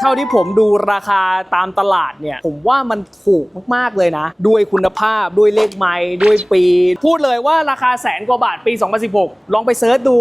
เท่าที่ผมดูราคาตามตลาดเนี่ย ผมว่ามันถูกมากๆเลยนะ ด้วยคุณภาพด้วยเลขไม้ด้วยปี พูดเลยว่าราคาแสนกว่าบาทปี 2016 ลองไปเซิร์ชดู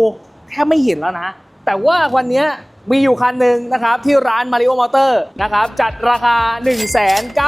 แทบไม่เห็นแล้วนะ แต่ว่าวันนี้มีอยู่คันหนึ่งนะครับ ที่ร้าน Mario Motor นะครับ จัดราคา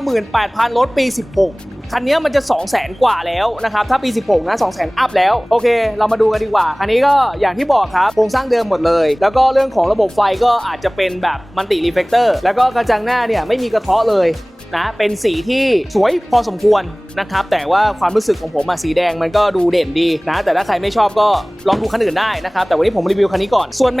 198,000ลดปี 16 คันนี้มันจะ 2 0 0แสนกว่าแล้วนะครับถ้าปี 16 นะ2 0 0แสนอัพแล้ว โอเค เรามาดูกันดีกว่า คันนี้ก็อย่างที่บอกครับ โครงสร้างเดิมหมดเลย แล้วก็เรื่องของระบบไฟก็อาจจะเป็นแบบมันติรีเฟกเตอร์แล้วก็กระจังหน้าเนี่ยไม่มีกระเทาะเลย นะเป็นสีที่สวยพอสมควรนะครับแต่ว่าความรู้สึกของผมอะสีแดงมันก็ดูเด่นดีนะแต่ถ้าใครไม่ชอบก็ลองดูคันอื่นได้นะครับแต่วันนี้ผมรีวิวคันนี้ก่อน ส่วนแ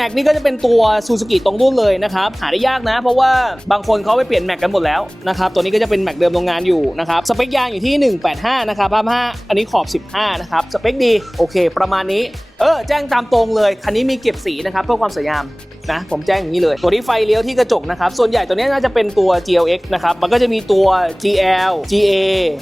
ม็กนี่ก็จะเป็นตัวซูซูกิตรงรุ่นเลยนะครับหาได้ยากนะ เพราะว่าบางคนเขาไปเปลี่ยนแม็กกันหมดแล้วนะครับตัวนี้ก็จะเป็นแม็กเดิมโรงงานอยู่นะครับสเปคยางอยู่ที่ 185 นะครับ55อันนี้ขอบ 15 นะครับสเปคดีโอเค ประมาณนี้ เออแจ้งตามตรงเลย คันนี้มีเก็บสีนะครับเพื่อความสวยงามนะผมแจ้งอย่างนี้เลย ตัวนี้ไฟเลี้ยวที่กระจกนะครับ ส่วนใหญ่ตัวนี้น่าจะเป็นตัว GLX นะครับ มันก็จะมีตัว GL GA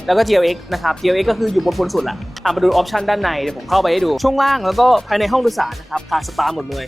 แล้วก็ GLX นะครับ GLX ก็คืออยู่บนบนสุดแหละอะมาดูออปชันด้านในเดี๋ยวผมเข้าไปให้ดู ช่วงล่างแล้วก็ภายในห้องโดยสารนะครับคาสตาร์หมดเลย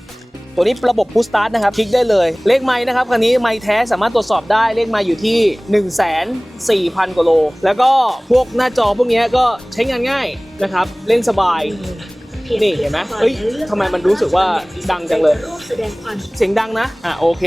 ตัวนี้ระบบพุชสตาร์ทนะครับคลิกได้เลย เลขไม้นะครับคันนี้ไม้แท้สามารถตรวจสอบได้เลขไม้อยู่ที่ 1 4 0 0 0 กว่าโล แล้วก็พวกหน้าจอพวกนี้ก็ใช้งานง่ายนะครับเล่นสบาย นี่เห็นไหมเฮ้ยทำไมมันรู้สึกว่าดังจังเลย เสียงดังนะ อะโอเค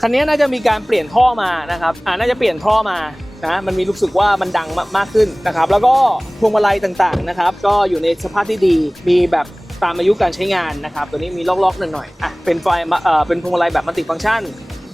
คันนี้น่าจะมีการเปลี่ยนท่อมานะครับ อ่าน่าจะเปลี่ยนท่อมานะ มันมีรู้สึกว่ามันดังมากขึ้นนะครับ แล้วก็พวงมาลัยต่างๆนะครับ ก็อยู่ในสภาพที่ดี มีแบบตามอายุการใช้งานนะครับ ตัวนี้มีล็อกๆหน่อยๆ อะ เป็นไฟมาเอ่อ เป็นพวงมาลัยแบบมัลติฟังก์ชัน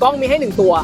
กล้องมีให้หนึ่งตัว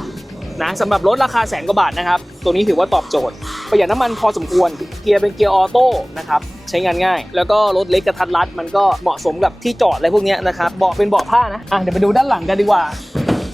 นะสำหรับรถราคาแสนกว่าบาทนะครับ ตัวนี้ถือว่าตอบโจทย์ ประหยัดน้ำมันพอสมควร เกียร์เป็นเกียร์ออโต้นะครับใช้งานง่าย แล้วก็รถเล็กกระทัดรัด มันก็เหมาะสมกับที่จอดอะไรพวกนี้นะครับเบาะเป็นเบาะผ้านะอะเดี๋ยวไปดูด้านหลังกันดีกว่า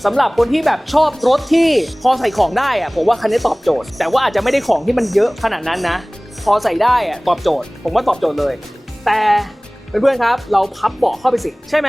สำหรับคนที่แบบชอบรถที่พอใส่ของได้อะผมว่าคันนี้ตอบโจทย์ แต่ว่าอาจจะไม่ได้ของที่มันเยอะขนาดนั้นนะ พอใส่ได้อะตอบโจทย์ ผมว่าตอบโจทย์เลย แต่เพื่อนๆครับ เราพับเบาะเข้าไปสิ ใช่ไหม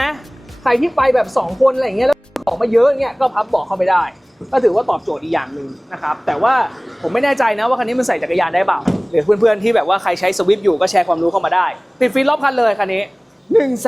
ใครที่ไปแบบ 2 คนอะไรอย่างเงี้ยแล้วของมาเยอะเงี้ยก็พับเบาะเข้าไปได้ ก็ถือว่าตอบโจทย์อีกอย่างหนึ่งนะครับ แต่ว่าผมไม่แน่ใจนะว่าคันนี้มันใส่จักรยานได้เปล่าหรือเพื่อนๆที่แบบว่าใครใช้สวิฟอยู่ก็แชร์ความรู้เข้ามาได้ติดฟรีรอบคันเลยคันนี้ 1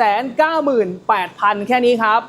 9 8 0 0 0 แค่นี้ครับ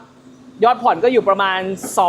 ยอดผ่อนก็อยู่ประมาณ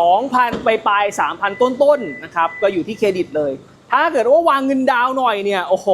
2,000 ไปปลาย3,000 ต้นๆนะครับก็อยู่ที่เครดิตเลย ถ้าเกิดว่าวางเงินดาวน์หน่อยเนี่ยโอ้โห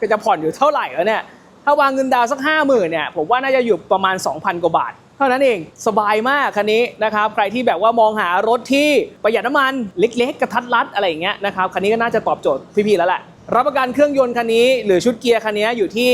ก็จะผ่อนอยู่เท่าไหร่แล้วเนี่ยถ้าวางเงินดาวน์สัก 50,000เนี่ยผมว่าน่าจะอยู่ประมาณ 2,000 กว่าบาท ท่านั้นเองสบายมากคันนี้นะครับใครที่แบบว่ามองหารถที่ประหยัดน้ำมันเล็ก ๆ กระทัดรัดอะไรอย่างเงี้ยนะครับคันนี้ก็น่าจะตอบโจทย์พี่ๆแล้วแหละรับประกันเครื่องยนต์คันนี้หรือชุดเกียร์คันนี้อยู่ที่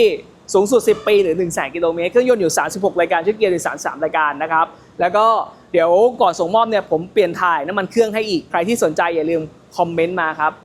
สูงสุด 10 ปีหรือ 1 0 0 0 0กิโลเมตร เครื่องยนต์อยู่ 36 รายการ ชุดเกียร์อยู่ 33 รายการนะครับ แล้วก็เดี๋ยวก่อนส่งมอบเนี่ยผมเปลี่ยนถ่ายน้ำมันเครื่องให้อีก ใครที่สนใจอย่าลืมคอมเมนต์มาครับ